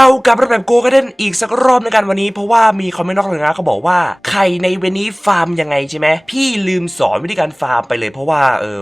เรากลับมาแบบโกกเล่นอีกสักรอบในกันวันนี้ เพราะว่ามีคอมเมนต์นอกเลยนะเขาบอกว่าไข่ในเวนนี้ฟาร์มยังไงใช่ไหมพี่ลืมสอนวิธีการฟาร์มไปเลยเพราะว่าเออ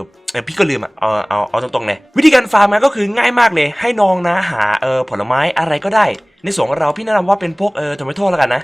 พี่ก็ลืมอะ เอาเอาเอาตรงๆเลยวิธีการฟาร์มมันก็คือง่ายมากเลยให้น้องนะหาเออผลไม้อะไรก็ได้ ในส่วนของเราพี่แนะนำว่าเป็นพวกเออโทมัโต้แล้วกันนะ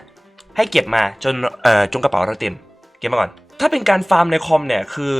ให้เก็บมาจนเออจนกระเป๋าเราเต็มเก็บมาก่อน ถ้าเป็นการฟาร์มในคอมเนี่ยคือ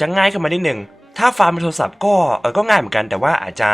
จะง่ายขึ้นมานิดนึงถ้าฟาร์มในโทรศัพท์ก็เออก็ง่ายเหมือนกัน แต่ว่าอาจจะ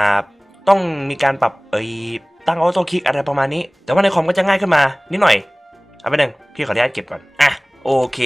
ต้องมีการปรับเอย ตั้งออโต้คลิกอะไรประมาณนี้ แต่ว่าในคอมก็จะง่ายขึ้นมานิดหน่อย เอาไปหนึ่งพี่ขออนุญาตเก็บก่อน อะ โอเค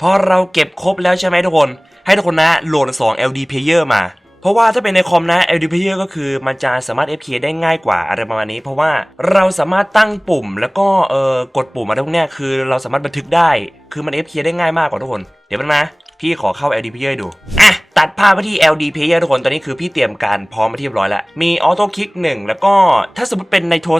พอเราเก็บครบแล้วใช่ไหมทุกคน ให้ทุกคนนะโหลด 2 LD Player มา เพราะว่าถ้าเป็นในคอมนะ LD Player ก็คือมันจะสามารถ FK ได้ง่ายกว่าอะไรประมาณนี้ เพราะว่าเราสามารถตั้งปุ่ม แล้วก็เออกดปุ่มอะไรพวกเนี้ยคือเราสามารถบันทึกได้ คือมัน FK ได้ง่ายมากกว่าทุกคน เดี๋ยวแป๊บนะ พี่ขอเข้า LD Player ดู อะ ตัดภาพไปที่ LD Player ทุกคน ตอนนี้คือพี่เตรียมการพร้อมมาที่เรียบร้อยแล้ว มีออโต้คลิกหนึ่งแล้วก็ถ้าสมมติเป็นในโทร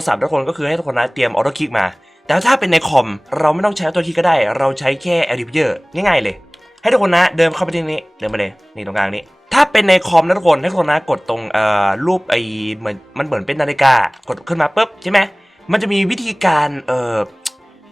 ศัพท์ทุกคนก็คือให้ทุกคนนะเตรียมออโต้คลิกมา แต่ถ้าเป็นในคอมเราไม่ต้องใช้ออโต้คลิกก็ได้ เราใช้แค่ LD Player ง่ายๆเลย ให้ทุกคนนะเดินเข้าไปที่นี้เดินมาเลยนี่ตรงกลางนี้ถ้าเป็นในคอมนะทุกคนให้ทุกคนนะกดตรงเอ่อรูปไอเหมือนมันเหมือนเป็นนาฬิกากดขึ้นมาปุ๊บใช่ไหมมันจะมีวิธีการเอ่อ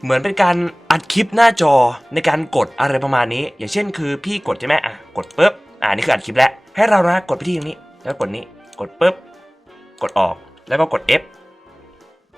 เหมือนเป็นการอัดคลิปหน้าจอในการกดอะไรประมาณนี้ อย่างเช่นคือพี่กดใช่ไหมอะกดปุ๊บ อ่านี่คืออัดคลิปแล้ว ให้เรานะกดไปที่ตรงนี้ แล้วกดนี้ กดปุ๊บ กดออก แล้วก็กด F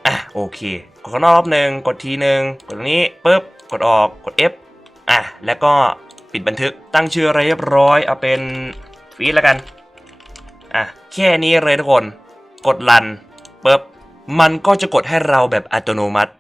อะโอเค กดข้างนอกรอบหนึ่งกดทีหนึ่งกดตรงนี้ปุ๊บ กดออก กด F อะแล้วก็ปิดบันทึก ตั้งชื่ออะไรเรียบร้อย เอาเป็นฟีดแล้วกัน อะแค่นี้เลยทุกคน กดรันปุ๊บ มันก็จะกดให้เราแบบอัตโนมัติ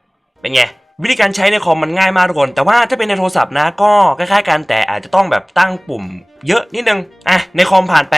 เป็นไง วิธีการใช้ในคอมมันง่ายมากทุกคน แต่ว่าถ้าเป็นในโทรศัพท์นะก็คล้ายๆกันแต่อาจจะต้องแบบตั้งปุ่มเยอะนิดนึงอะในคอมผ่านไป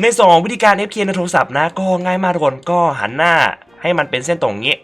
ในสองวิธีการ FK ในโทรศัพท์นะ ก็ง่ายมากทุกคนก็หันหน้าให้มันเป็นเส้นตรงนี้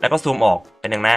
แล้วก็ซูมออกเป็นอย่างนะ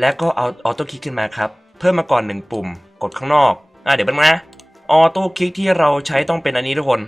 แล้วก็เอาออโต้คลิกขึ้นมาครับเพิ่มมาก่อนหนึ่งปุ่ม กดข้างนอกอะเดี๋ยวแป๊บนึงนะออโต้คลิกที่เราใช้ต้องเป็นอันนี้ทุกคน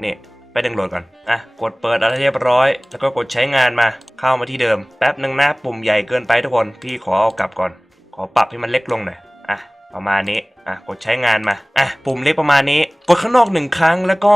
เนี่ย ไปดึงโหลดก่อน อะ กดเปิดอะไรเรียบร้อย แล้วก็กดใช้งานมา เข้ามาที่เดิม แป๊บหนึ่งนะปุ่มใหญ่เกินไปทุกคน พี่ขอเอากลับก่อน ขอปรับให้มันเล็กลงหน่อย อะ ประมาณนี้ อะ กดใช้งานมา อะ ปุ่มเล็กประมาณนี้ กดข้างนอกหนึ่งครั้ง แล้วก็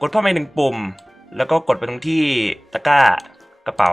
กดเพิ่มไปหนึ่งปุ่ม แล้วก็กดไปตรงที่ตะกร้ากระเป๋า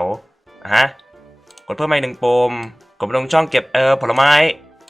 อะฮะ กดเพิ่มไปหนึ่งปุ่ม กดไปตรงช่องเก็บเออผลไม้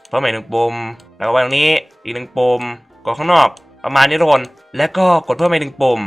เพิ่มไปหนึ่งปุ่ม แล้วก็ไว้ตรงนี้ อีกหนึ่งปุ่ม กดข้างนอก ประมาณนี้ทุกคน แล้วก็กดเพิ่มไปหนึ่งปุ่ม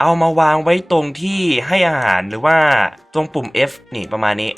เอามาวางไว้ตรงที่ให้อาหารหรือว่าตรงปุ่ม F นี่ประมาณนี้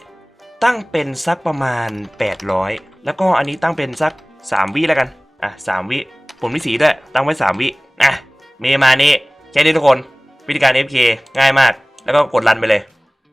ตั้งเป็นสักประมาณ 800 แล้วก็อันนี้ตั้งเป็นสัก 3 วิแล้วกัน อะ 3 วิปุ่มที่สีด้วยตั้งไว้ 3 วิ อะมีมานี้แค่นี้ทุกคน วิธีการ FK ง่ายมาก แล้วก็กดรันไปเลย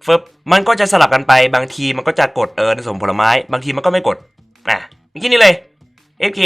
ฟึบมันก็จะสลับกันไปบางทีมันก็จะกดเออในสมผลไม้ บางทีมันก็ไม่กดอะมีแค่นี้เลย FK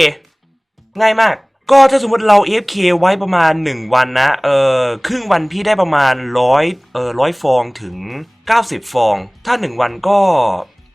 ง่ายมาก ก็ถ้าสมมติเรา AFK ไว้ประมาณ 1 วันนะ เออครึ่งวันพี่ได้ประมาณร้อยเออร้อยฟองถึง 90 ฟอง ถ้า 1 วันก็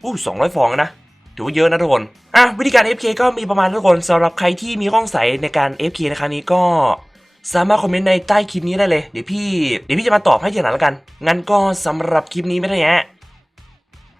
อู้200ฟองนะ ถือว่าเยอะนะทุกคน อะ วิธีการ FK ก็มีประมาณทุกคนสำหรับใครที่มีข้องใสในการ FK ในครั้งนี้ก็สามารถคอมเมนต์ในใต้คลิปนี้ได้เลย เดี๋ยวพี่ เดี๋ยวพี่จะมาตอบให้ทีหลังแล้วกัน งั้นก็สำหรับคลิปนี้ไม่ได้แฮะ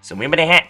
สมมติไม่ได้แฮะ